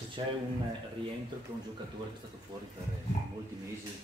Se c'è un rientro per un giocatore che è stato fuori per molti mesi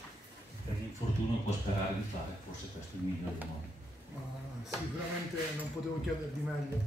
per un infortunio può sperare di fare, forse questo è il migliore dei modi. Ma sicuramente non potevo chiedere di meglio.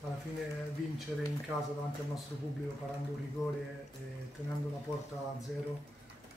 Alla fine vincere in casa davanti al nostro pubblico parando un rigore e tenendo la porta a zero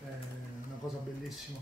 è una cosa bellissima.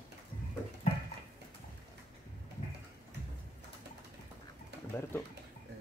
Roberto? Eh,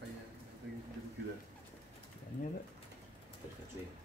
fai, fai chiudere. Daniele? Perfetto, io.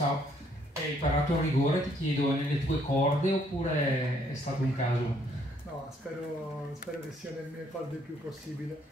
Ciao, hai parato a rigore, ti chiedo, è nelle tue corde oppure è stato un caso? No, spero, spero che sia nel mio corde il più possibile.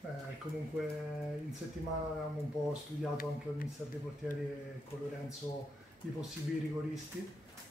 Eh, comunque in settimana avevamo un po' studiato anche il mister dei portieri e con Lorenzo i possibili rigoristi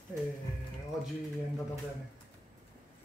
e oggi è andata bene.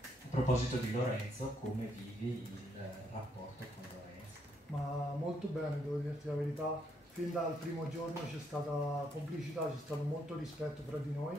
A proposito di Lorenzo, come vivi il rapporto con Lorenzo? Ma molto bene, devo dirti la verità fin dal primo giorno c'è stata complicità, c'è stato molto rispetto fra di noi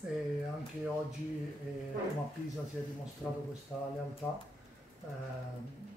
e anche oggi eh, come a Pisa si è dimostrato questa lealtà. Eh,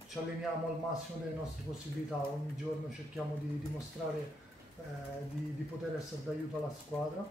ci alleniamo al massimo delle nostre possibilità, ogni giorno cerchiamo di dimostrare eh, di, di, poter essere d'aiuto alla squadra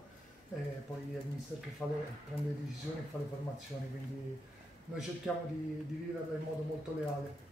e poi è il mister che le, prende le decisioni e fa le formazioni, quindi noi cerchiamo di, di viverla in modo molto leale.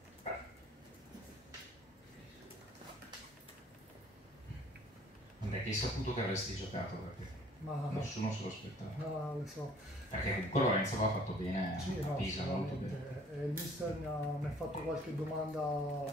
Che hai saputo che avresti giocato perché Ma, nessuno se lo aspettava. No, lo so. Perché comunque Lorenzo aveva fatto bene sì, a no, Pisa, molto bene. Il mister mi ha, mi ha, fatto qualche domanda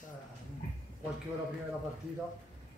eh, qualche ora prima della partita,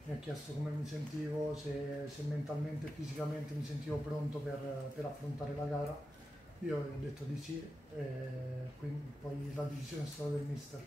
mi ha chiesto come mi sentivo, se, se mentalmente e fisicamente mi sentivo pronto per, per, affrontare la gara. Io ho detto di sì, e quindi poi la decisione è stata del mister.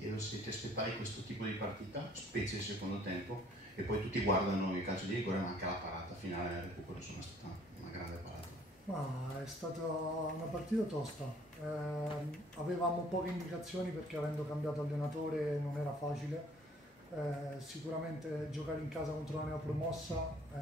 Ti chiedo se ti aspettavi questo tipo di partita, specie il secondo tempo, e poi tutti guardano il calcio di rigore ma anche la parata finale del recupero insomma è stata una grande parata. Ma è stata una partita tosta. Eh, avevamo poche indicazioni perché avendo cambiato allenatore non era facile. Eh, sicuramente giocare in casa contro la neopromossa eh,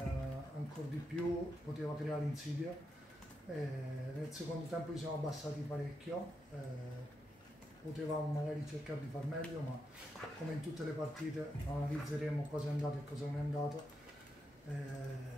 ancora di più poteva creare insidie nel secondo tempo ci siamo abbassati parecchio eh, potevamo magari cercare di far meglio, ma come in tutte le partite analizzeremo cosa è andato e cosa non è andato. Eh,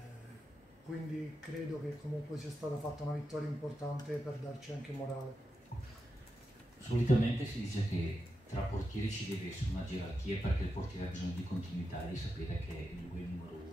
quindi credo che comunque sia stata fatta una vittoria importante per darci anche morale. Solitamente si dice che tra portieri ci deve essere una gerarchia perché il portiere ha bisogno di continuità e di sapere che lui è il numero uno.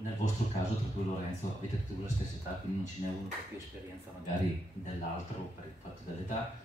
Nel vostro caso, tra e Lorenzo, avete tutti la stessa età, quindi non ce n'è uno che ha più esperienza magari dell'altro per il fatto dell'età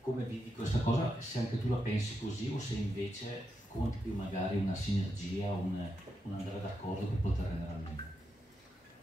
come vivi questa cosa, se anche tu la pensi così o se invece conti più magari una sinergia, un, un andare d'accordo per poter rendere al meglio?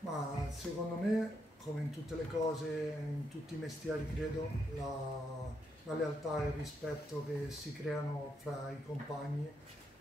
Ma secondo me, come in tutte le cose, in tutti i mestieri credo, la, la lealtà e il rispetto che si creano fra i compagni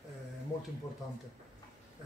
è molto importante. Eh,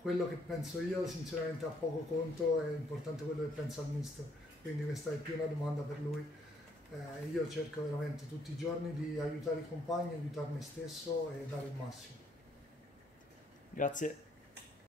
quello che penso io sinceramente a poco conto è importante quello che pensa il mister, quindi questa è più una domanda per lui eh, io cerco veramente tutti i giorni di aiutare i compagni, aiutare me stesso e dare il massimo. Grazie.